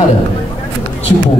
cara, tipo,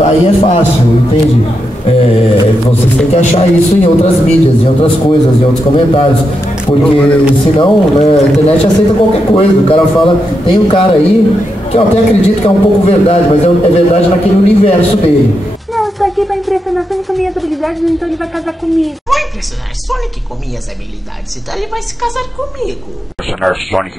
aí é fácil, entende? É, vocês têm que achar isso em outras mídias, em outras coisas, em outros comentários. Porque senão né, a internet aceita qualquer coisa. O cara fala, tem um cara aí que eu até acredito que é um pouco verdade, mas é, é verdade naquele universo dele. Não, tô aqui pra impressionar Sonic com minhas habilidades, então ele vai casar comigo. Vou impressionar Sonic com minhas habilidades, então ele vai se casar comigo. Impressionar Sonic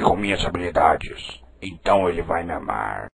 com minhas habilidades, então ele vai me amar.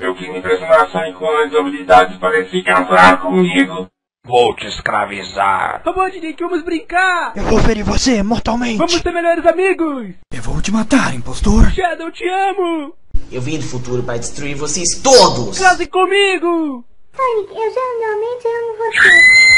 Eu quis impressionar Sonic com as habilidades para ele se casar comigo. Vou te escravizar. Robotnik, vamos brincar! Eu vou ferir você mortalmente. Vamos ser melhores amigos! Eu vou te matar, impostor. Shadow, te amo! Eu vim do futuro para destruir vocês todos! Case comigo! Sonic, eu realmente amo você.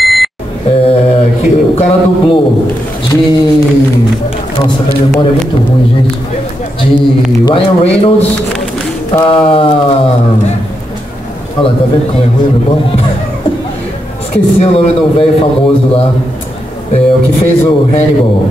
É, que o cara dublou de. Nossa, minha memória é muito ruim, gente. De Ryan Reynolds a. Olha lá, tá vendo como é ruim, meu bom? Esqueci o nome do velho famoso lá. É, o que fez o Hannibal.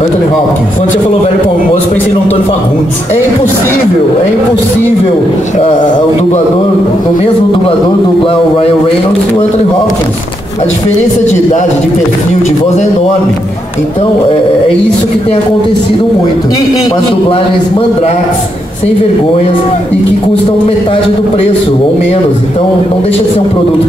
Anthony Hopkins. Quando você falou velho famoso, pensei no Antônio Fagundes. É impossível, é impossível ah, o dublador, o mesmo dublador dublar o Ryan Reynolds e o Anthony Hopkins. A diferença de idade, de perfil, de voz é enorme. Então, é, é isso que tem acontecido muito. E- e- com as dublagens mandrakes, sem vergonhas e que custam metade do preço ou menos. Então, não deixa de ser um produto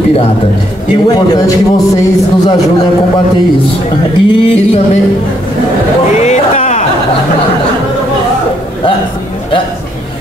pirata. E é importante que vocês nos ajudem a combater isso. E- E também.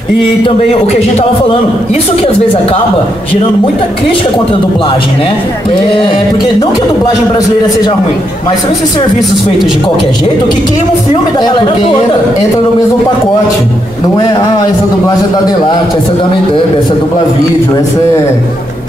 E também o que a gente tava falando, isso que às vezes acaba gerando muita crítica contra a dublagem, né? Porque, É. porque não que a dublagem brasileira seja ruim, mas são esses serviços feitos de qualquer jeito que queimam o filme da É, galera toda. entra, entra no mesmo pacote. Não é, ah, essa dublagem é da Delarte, essa é da Medub, essa é dubla vídeo, essa é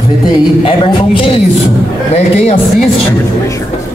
VTI. É, não, não tem isso. Né? Quem assiste,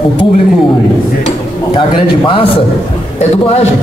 o público, a grande massa, é dublagem.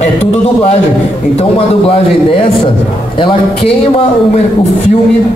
É tudo dublagem. Então uma dublagem dessa, ela queima o, o filme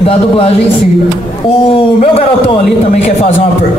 da dublagem em si. O meu garotão ali também quer fazer uma per...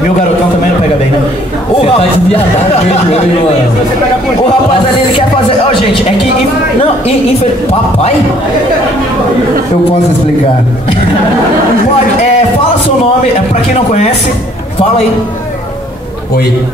Meu garotão também não pega bem, né? O Você tá rapaz- de viadagem hoje, mano. O rapaz ali, ele quer fazer. Ó, gente, é que. in- Não, in- infe- Papai? Eu posso explicar. Pode, é, fala seu nome, é, pra quem não conhece, fala aí. Oi.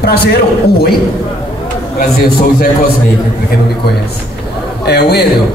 Prazer, o oi. Prazer, eu sou o Zé Cosmaker, pra quem não me conhece. É, Wendel,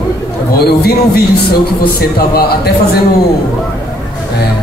eu, eu vi num vídeo seu que você tava até fazendo. É,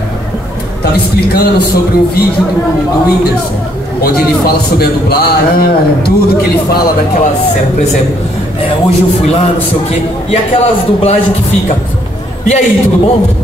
tava explicando sobre um vídeo do, do Whindersson, onde ele fala sobre a dublagem, Ah. tudo que ele fala daquela cena, por exemplo, é, hoje eu fui lá, não sei o quê, e aquelas dublagens que fica. E aí, tudo bom?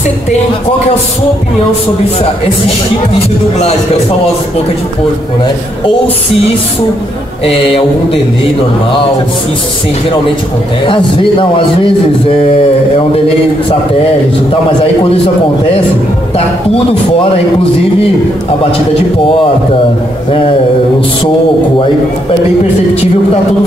Você tem? Qual é a sua opinião sobre essa, esses tipos de dublagem, que é os famosos boca de porco, né? Ou se isso é algum delay normal, se isso sim, geralmente acontece. Às vezes, não, às vezes é, é um delay de satélite e tal, mas aí quando isso acontece, tá tudo fora, inclusive a batida de porta, né, o soco, aí é bem perceptível que tá tudo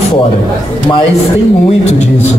fora. Mas tem muito disso.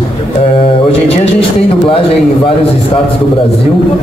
Gente tem dublagem em vários estados do Brasil.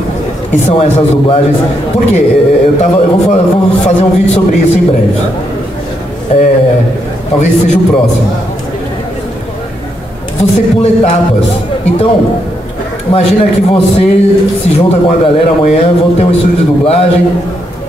E são essas dublagens. Por quê? Eu, tava, eu vou, fa- vou fazer um vídeo sobre isso em breve. É, talvez seja o próximo você pula etapas. Então, imagina que você se junta com a galera amanhã, vou ter um estúdio de dublagem,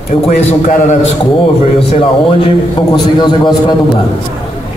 eu conheço um cara na Discovery, eu sei lá onde, vou conseguir uns negócios para dublar.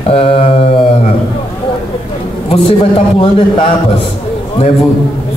Ah, você vai estar pulando etapas. Né? Vo-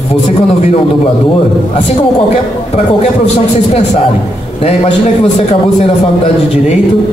Você quando vira um dublador, assim como qualquer, para qualquer profissão que vocês pensarem, né? imagina que você acabou sair da faculdade de Direito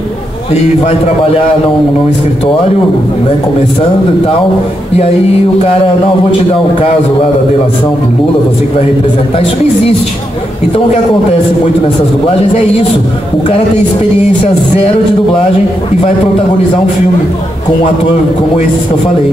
e vai trabalhar num, num escritório, né, começando e tal, e aí o cara, não, vou te dar um caso lá da delação do Lula, você que vai representar, isso não existe. Então o que acontece muito nessas dublagens é isso, o cara tem experiência zero de dublagem e vai protagonizar um filme com um ator como esses que eu falei,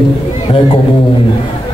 né, como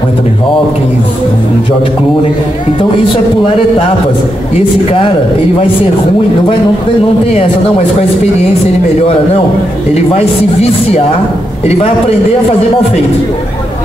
o Anthony Hopkins, o George Clooney. Então isso é pular etapas. E esse cara, ele vai ser ruim, não, vai, não, não tem essa, não, mas com a experiência ele melhora, não. Ele vai se viciar, ele vai aprender a fazer mal feito.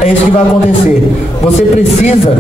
É isso que vai acontecer. Você precisa.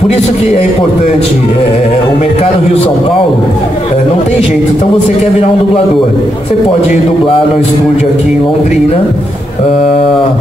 Por isso que é importante, é, o mercado Rio-São Paulo é, não tem jeito. Então você quer virar um dublador. Você pode dublar no estúdio aqui em Londrina. ah,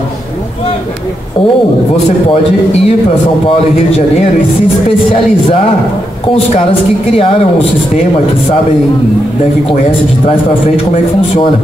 Ou você pode ir para São Paulo e Rio de Janeiro e se especializar com os caras que criaram o sistema, que sabem, né, que conhecem de trás para frente como é que funciona.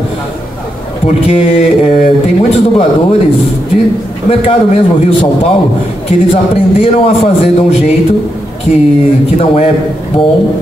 Porque é, tem muitos dubladores de mercado mesmo, Rio São Paulo, que eles aprenderam a fazer de um jeito que, que não é bom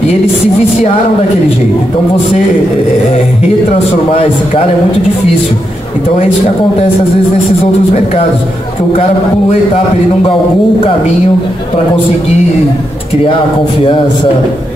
e eles se viciaram daquele jeito. Então você é, retransformar esse cara é muito difícil. Então é isso que acontece às vezes nesses outros mercados. Que o cara pulou etapa, ele não galgou o caminho para conseguir criar a confiança,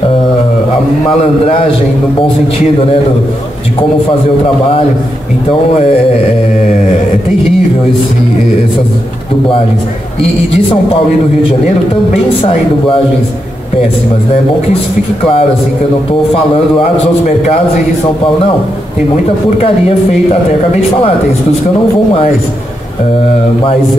uh, a malandragem no bom sentido, né? Do, de como fazer o trabalho. Então é, é, é terrível esse, essas dublagens. E, e de São Paulo e do Rio de Janeiro também saem dublagens péssimas, né? É bom que isso fique claro, assim, que eu não estou falando ah, dos outros mercados e Rio São Paulo, não. Tem muita porcaria feita, até acabei de falar, tem estudos que eu não vou mais. Uh, mas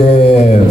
é,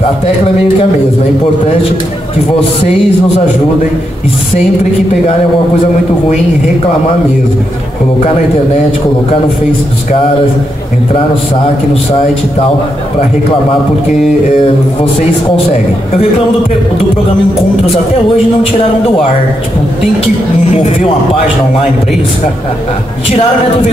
a tecla é meio que a mesma. É importante que vocês nos ajudem e sempre que pegarem alguma coisa muito ruim, reclamar mesmo. Colocar na internet, colocar no Face dos caras, entrar no saque, no site e tal, para reclamar, porque é, vocês conseguem. Eu reclamo do, do programa Encontros até hoje não tiraram do ar. Tipo, tem que mover uma página online pra isso. Tiraram minha TV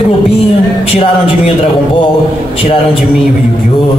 Globinho, tiraram de mim o Dragon Ball, tiraram de mim o Yu-Gi-Oh!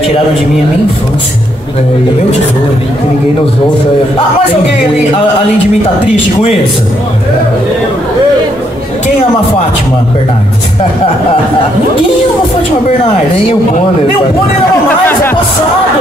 Tiraram de mim a minha infância. É, é meu tesouro. Que ninguém nos ouça. É Ah, mas alguém ali, a- além de mim tá triste com isso? Quem ama Fátima Bernardes? Ninguém ama Fátima Bernardes. Nem o Bonner. Nem o Bonner ama mais, é passado.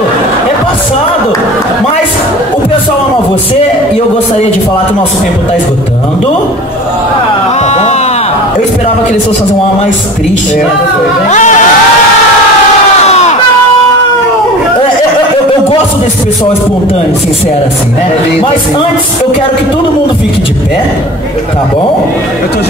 É passado. Mas o pessoal ama você e eu gostaria de falar que o nosso tempo tá esgotando. Tá bom? Eu esperava que eles fossem fazer uma mais triste. É, né? É, eu, eu- eu gosto desse pessoal espontâneo, sincero assim, né? É Mas sim. antes eu quero que todo mundo fique de pé, tá bom?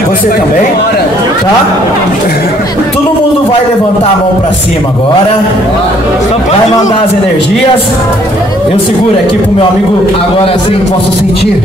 Você também, tá? Todo mundo vai levantar a mão pra cima agora. Vai mandar as energias. Eu seguro aqui pro meu amigo. Agora sim posso sentir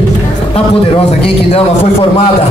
a poderosa Genkidama foi formada.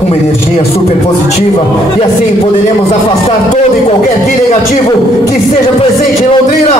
Uma energia super positiva e assim poderemos afastar todo e qualquer ki negativo que esteja presente em Londrina.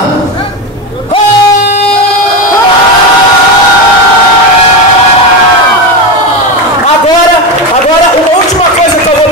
Agora, agora, uma última coisa que eu vou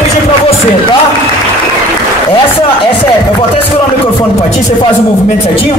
tá? Essa, essa é. Eu vou até segurar o microfone pra ti, você faz o movimento certinho.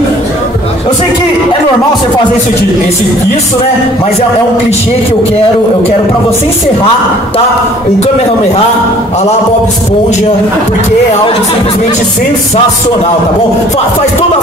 Eu sei que é normal você fazer esse, esse, isso, né? Mas é, é um clichê que eu quero, eu quero pra você encerrar, tá? Um Kamehameha, a lá Bob Esponja, porque é algo simplesmente sensacional, tá bom? Fa- faz toda a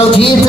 Maldito!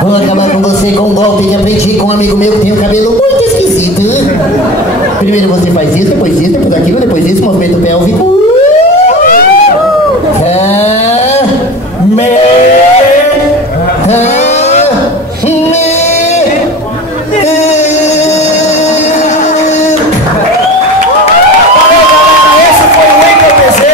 Vou acabar com você com um golpe que aprendi com um amigo meu que tem um cabelo muito esquisito. Primeiro você faz isso, depois isso, depois aquilo, depois isso, movimento pélvico.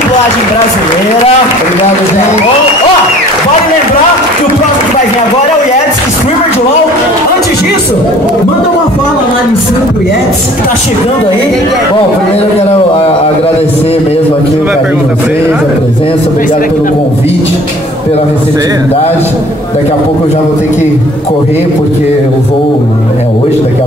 Dublagem brasileira. Obrigado, gente. Ó, ó, vale lembrar que o próximo que vai vir agora é o Yetis, streamer de LOL. Antes disso, manda uma fala lá em cima pro Yetis, que tá chegando aí. Bom, primeiro eu quero a- agradecer mesmo aqui o carinho de vocês, a presença, obrigado pelo convite, pela receptividade. Daqui a pouco eu já vou ter que correr, porque o voo é hoje, daqui a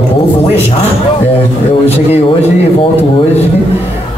pouco. Oi, já? É, eu cheguei hoje e volto hoje.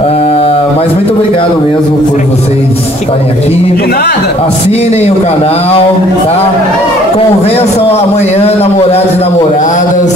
Ah, mas muito obrigado mesmo por vocês estarem aqui. De nada! Assinem o canal, tá? Convençam amanhã namorados e namoradas.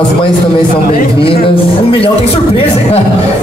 As mães também são bem-vindas. Um milhão tem surpresa, hein?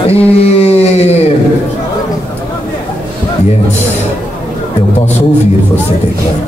E. Yes, eu posso ouvir você teclando.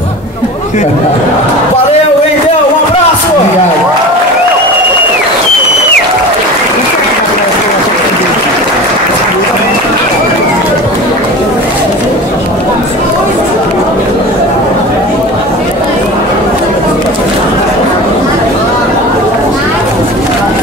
Valeu, Wendel. Um abraço. Obrigado.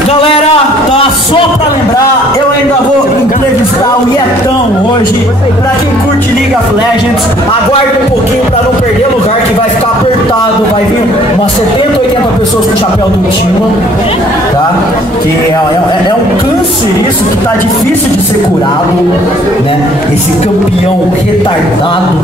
Galera, tá só pra lembrar, eu ainda vou entrevistar o Ietão hoje. Pra quem curte League of Legends, aguarde um pouquinho pra não perder lugar que vai ficar apertado. vai vir umas 70, 80 pessoas com chapéu do Tima, tá? Que é, é- é um câncer isso que tá difícil de ser curado, né? Esse campeão retardado,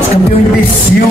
esse campeão imbecil.